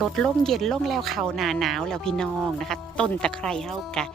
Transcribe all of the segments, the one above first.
ลดล่งเย็นล่งแล้วเขาหนาหนาวแล้วพี่น้องนะคะ ต้นตะไคร้เฮากะ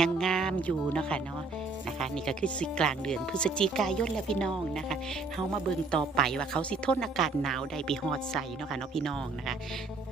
ยังงามอยู่นะคะเนาะนะคะ นี่ก็คือสิกลางเดือนพฤศจิกายนแล้วพี่น้องนะคะเฮามาเบิ่งต่อไปว่าเขาสิทนอากาศหนาวใดไปฮอดใส่เนาะค่ะเนาะพี่น้องนะคะ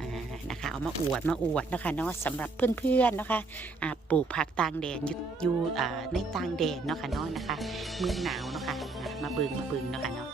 อ่านะคะเอามาอวดมาอวดนะคะเนาะสำหรับเพื่อนๆนะคะอ่าปลูกผักต่างแดนอยู่อ่าในต่างแดนเนาะค่ะเนาะนะคะเมืองหนาวเนาะค่ะอ่ามาเบิ่งมาเบิ่งเนาะค่ะเนาะ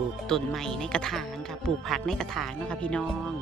ลูกต้นไม้ในกระถางค่ะ ปลูกผักในกระถางนะคะพี่น้อง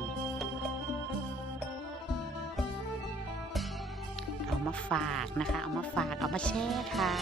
เอามาฝากนะคะ เอามาฝาก เอามาแช่ค่ะ